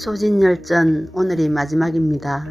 소진열전 오늘이 마지막입니다.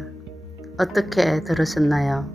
어떻게 들으셨나요?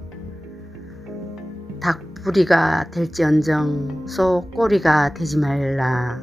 닭부리가 될지언정 소 꼬리가 되지 말라.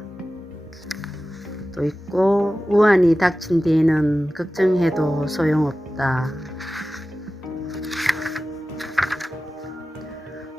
또 있고 우환이 닥친 뒤에는 걱정해도 소용없다.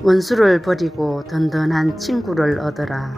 원수를 버리고 든든한 친구를 얻어라.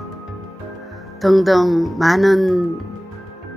등등 많은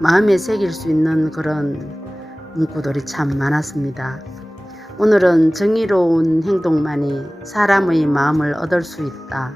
마음에 새길 수 있는 그런 문구들이 참 많았습니다. 오늘은 정의로운 행동만이 사람의 마음을 얻을 수 있다.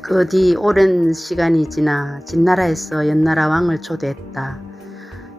그 뒤 오랜 시간이 지나 진나라에서 연나라 왕을 초대했다.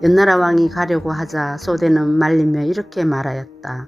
연나라 왕이 가려고 하자 소대는 말리며 이렇게 말하였다.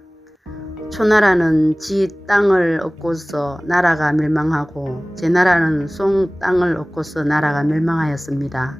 초나라는 지 땅을 얻고서 나라가 멸망하고 제 나라는 송 땅을 얻고서 나라가 멸망하였습니다.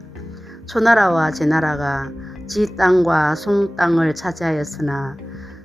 초나라와 제 나라가 지 땅과 송 땅을 차지하였으나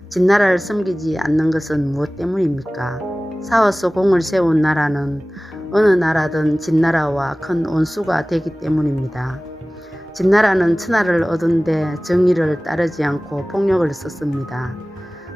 진나라를 섬기지 않는 것은 무엇 때문입니까? 싸워서 공을 세운 나라는 어느 나라든 진나라와 큰 온수가 되기 때문입니다. 진나라는 천하를 얻은데 정의를 따르지 않고 폭력을 썼습니다.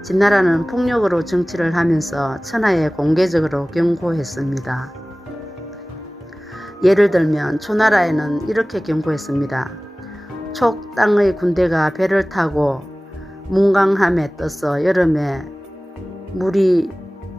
진나라는 폭력으로 정치를 하면서 천하에 공개적으로 경고했습니다. 예를 들면 초나라에는 이렇게 경고했습니다. 촉 땅의 군대가 배를 타고 문강함에 떠서 여름에 물이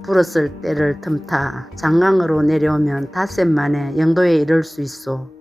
불었을 때를 틈타 장강으로 내려오면 닷새 만에 영도에 이를 수 있어.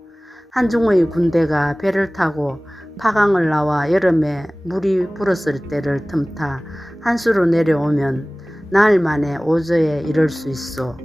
한중의 군대가 배를 타고 파강을 나와 여름에 물이 불었을 때를 틈타 한수로 내려오면 나흘 만에 오저에 이를 수 있어.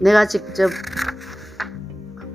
내가 직접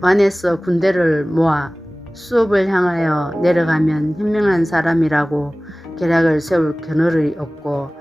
완에서 군대를 모아 수업을 향하여 내려가면 현명한 사람이라고 계략을 세울 겨를이 없고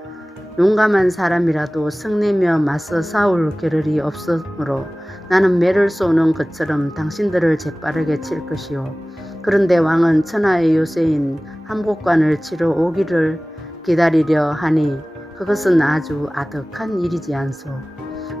용감한 사람이라도 성내며 맞서 싸울 겨를이 없으므로 나는 매를 쏘는 것처럼 당신들을 재빠르게 칠 것이요. 그런데 왕은 천하의 요새인 함곡관을 치러 오기를 기다리려 하니 그것은 아주 아득한 일이지 않소.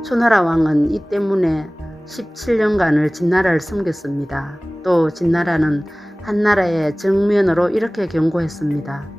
초나라 왕은 이 때문에 17년간을 진나라를 섬겼습니다. 또 진나라는 한나라의 정면으로 이렇게 경고했습니다.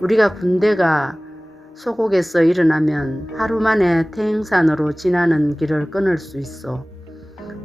우리가 군대가 소곡에서 일어나면 하루 만에 태행산으로 지나는 길을 끊을 수 있어.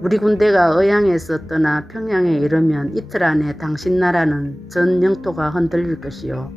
우리 군대가 의양에서 떠나 평양에 이르면 이틀 안에 당신 나라는 전 영토가 흔들릴 것이요.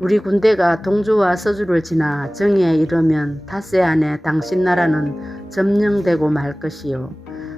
우리 군대가 동주와 서주를 지나 정의에 이르면 닷새 안에 당신 나라는 점령되고 말 것이요.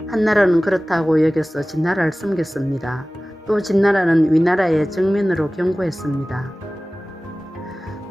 한나라는 그렇다고 여겨서 진나라를 섬겼습니다. 또 진나라는 위나라의 정면으로 경고했습니다.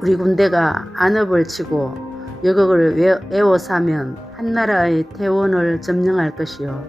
우리 군대가 안업을 치고 여극을 에워싸면 한나라의 태원을 점령할 것이요.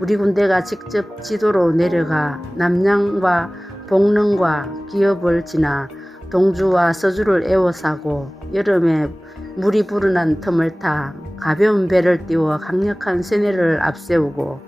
우리 군대가 직접 지도로 내려가 남양과 복릉과 기업을 지나 동주와 서주를 에워싸고 여름에 물이 불어난 틈을 타 가벼운 배를 띄워 강력한 세뇌를 앞세우고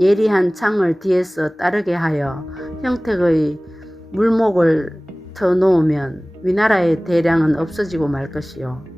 예리한 창을 뒤에서 따르게 하여 형택의 물목을 터놓으면 위나라의 대량은 없어지고 말 것이요.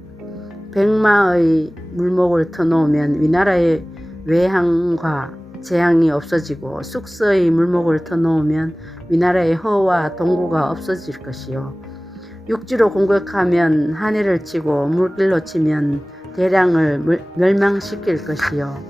백마의 물목을 터놓으면 위나라의 외항과 재앙이 없어지고 숙서의 물목을 터놓으면 위나라의 허와 동구가 없어질 것이요. 육지로 공격하면 한해를 치고 물길로 치면 대량을 멸망시킬 것이요.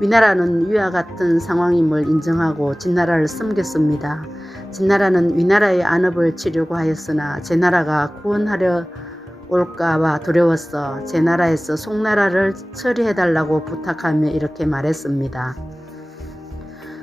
위나라는 위와 같은 상황임을 인정하고 진나라를 섬겼습니다. 진나라는 위나라의 안업을 치려고 하였으나 제나라가 구원하려 올까봐 두려웠어 제 나라에서 송나라를 처리해달라고 부탁하며 이렇게 말했습니다.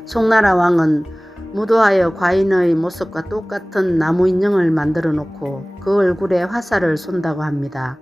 송나라 왕은 무도하여 과인의 모습과 똑같은 나무 인형을 만들어 놓고 그 얼굴에 화살을 쏜다고 합니다.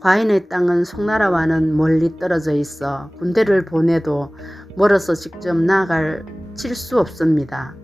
과인의 땅은 송나라와는 멀리 떨어져 있어 군대를 보내도 멀어서 직접 나갈 칠 수 없습니다.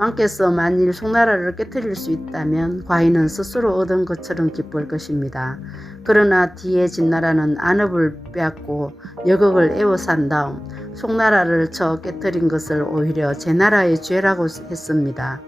왕께서 만일 송나라를 깨뜨릴 수 있다면 과인은 스스로 얻은 것처럼 기쁠 것입니다. 그러나 뒤에 진나라는 안업을 빼앗고 여극을 에워산 다음 송나라를 쳐 깨뜨린 것을 오히려 제 나라의 죄라고 했습니다.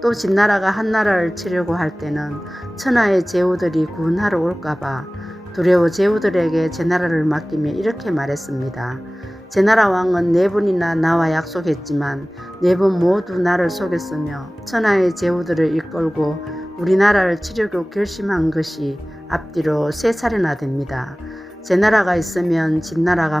또 진나라가 한나라를 치려고 할 때는 천하의 제후들이 구원하러 올까봐 두려워 제후들에게 제 나라를 맡기며 이렇게 말했습니다. 제나라 왕은 네 번이나 나와 약속했지만 네 번 모두 나를 속였으며 천하의 제후들을 이끌고 우리나라를 치려고 결심한 것이 앞뒤로 세 차례나 됩니다. 제 나라가 있으면 진나라가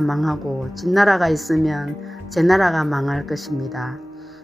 망하고 진나라가 있으면 제 나라가 망할 것입니다.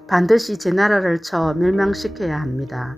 반드시 제 나라를 쳐 멸망시켜야 합니다.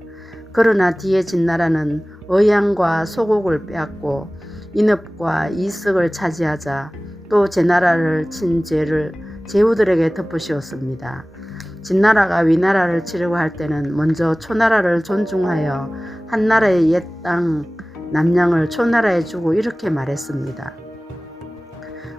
그러나 뒤에 진나라는 의양과 소곡을 빼앗고 인업과 이석을 차지하자 또 제 나라를 친 죄를 제후들에게 덮으시었습니다. 진나라가 위나라를 치려고 할 때는 먼저 초나라를 존중하여 한나라의 옛 땅 남양을 초나라에 주고 이렇게 말했습니다.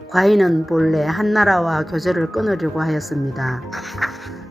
과인은 본래 한나라와 교제를 끊으려고 하였습니다.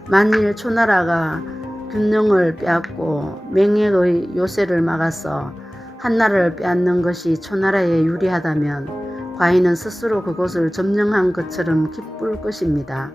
만일 초나라가 균령을 빼앗고 맹액의 요새를 막아서 한나라를 빼앗는 것이 초나라에 유리하다면 과인은 스스로 그곳을 점령한 것처럼 기쁠 것입니다.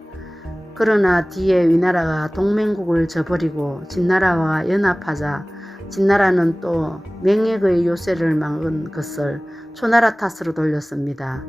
그러나 뒤에 위나라가 동맹국을 저버리고 진나라와 연합하자 진나라는 또 맹액의 요새를 막은 것을 초나라 탓으로 돌렸습니다.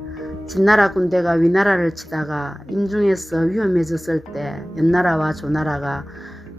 진나라 군대가 위나라를 치다가 임중에서 위험해졌을 때 연나라와 조나라가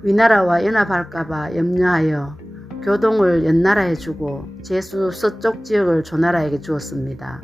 위나라와 연합할까봐 염려하여 교동을 연나라에 주고 제수 서쪽 지역을 조나라에게 주었습니다.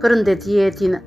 그런데 뒤에 디-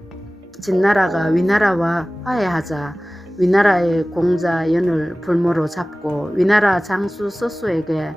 진나라가 위나라와 화해하자 위나라의 공자 연을 불모로 잡고 위나라 장수 서수에게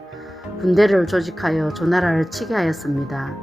군대를 조직하여 조나라를 치게 하였습니다.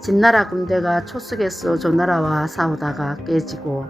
진나라 군대가 초석에서 조나라와 싸우다가 깨지고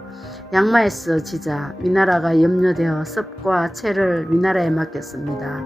양마에서 지자 위나라가 염려되어 섭과 채를 위나라에 맡겼습니다.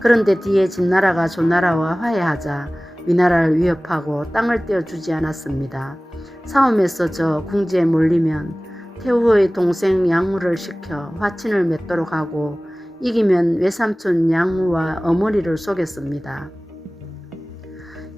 그런데 뒤에 진나라가 조나라와 화해하자 위나라를 위협하고 땅을 떼어주지 않았습니다. 싸움에서 저 궁지에 몰리면 태우의 동생 양무를 시켜 화친을 맺도록 하고 이기면 외삼촌 양무와 어머니를 속였습니다.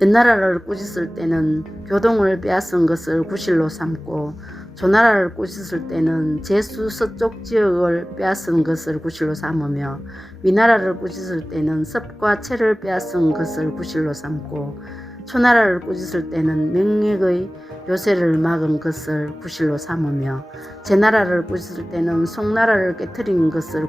옛나라를 꾸짖을 때는 교동을 빼앗은 것을 구실로 삼고 조나라를 꾸짖을 때는 제수 서쪽 지역을 빼앗은 것을 구실로 삼으며 위나라를 꾸짖을 때는 섭과 채를 빼앗은 것을 구실로 삼고 초나라를 꾸짖을 때는 맹력의 요새를 막은 것을 구실로 삼으며 제나라를 꾸짖을 때는 송나라를 깨뜨린 것을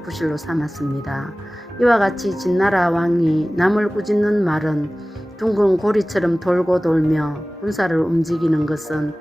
구실로 삼았습니다. 이와 같이 진나라 왕이 남을 꾸짖는 말은 둥근 고리처럼 돌고 돌며 군사를 움직이는 것은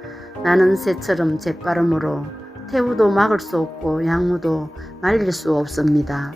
나는 새처럼 재빠름으로 태우도 막을 수 없고 양무도 말릴 수 없습니다.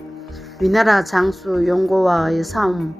위나라 장수 용고와의 싸움,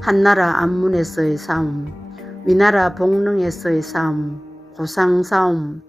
한나라 안문에서의 싸움, 위나라 복릉에서의 싸움, 고상 싸움,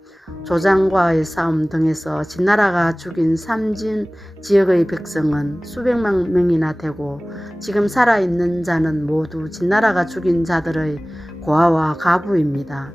조장과의 싸움 등에서 진나라가 죽인 삼진 지역의 백성은 수백만 명이나 되고 지금 살아있는 자는 모두 진나라가 죽인 자들의 고아와 가부입니다.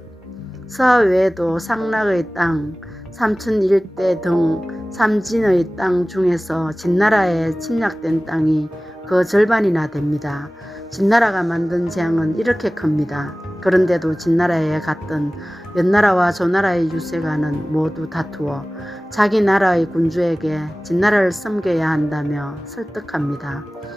서하 외에도 상락의 땅, 삼천 일대 등 삼진의 땅 중에서 진나라에 침략된 땅이 그 절반이나 됩니다. 진나라가 만든 재앙은 이렇게 큽니다. 그런데도 진나라에 갔던 연나라와 조나라의 유세가는 모두 다투어 자기 나라의 군주에게 진나라를 섬겨야 한다며 설득합니다.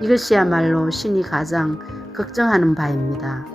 이것이야말로 신이 가장 걱정하는 바입니다.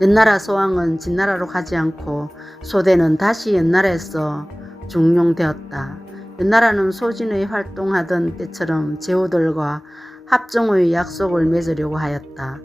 연나라 소왕은 진나라로 가지 않고 소대는 다시 연나라에서 중용되었다. 연나라는 소진의 활동하던 때처럼 제후들과 합종의 약속을 맺으려고 하였다.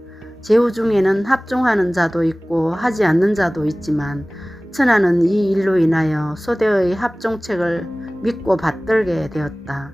제후 중에는 합종하는 자도 있고 하지 않는 자도 있지만 천하는 이 일로 인하여 소대의 합종책을 믿고 받들게 되었다.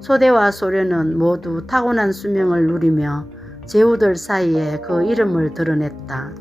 소대와 소련은 모두 타고난 수명을 누리며 제후들 사이에 그 이름을 드러냈다.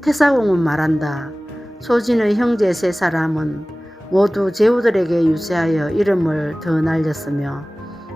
태사공은 말한다. 소진의 형제 세 사람은 모두 제후들에게 유세하여 이름을 더 날렸으며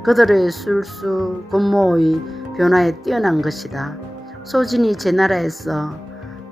그들의 술수 군모의 변화에 뛰어난 것이다. 소진이 제 나라에서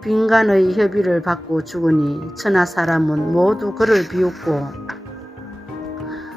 빈간의 협의를 받고 죽으니 천하 사람은 모두 그를 비웃고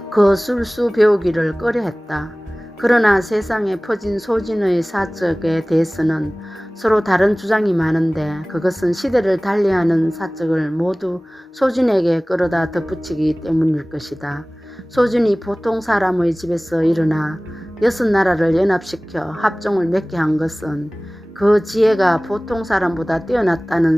그 술수 배우기를 꺼려했다. 그러나 세상에 퍼진 소진의 사적에 대해서는 서로 다른 주장이 많은데 그것은 시대를 달리하는 사적을 모두 소진에게 끌어다 덧붙이기 때문일 것이다. 소진이 보통 사람의 집에서 일어나 여섯 나라를 연합시켜 합종을 맺게 한 것은 그 지혜가 보통 사람보다 뛰어났다는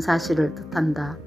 사실을 뜻한다.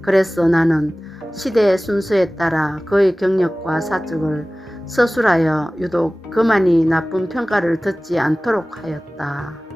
그래서 나는 시대의 순서에 따라 그의 경력과 사적을 서술하여 유독 그만이 나쁜 평가를 듣지 않도록 하였다.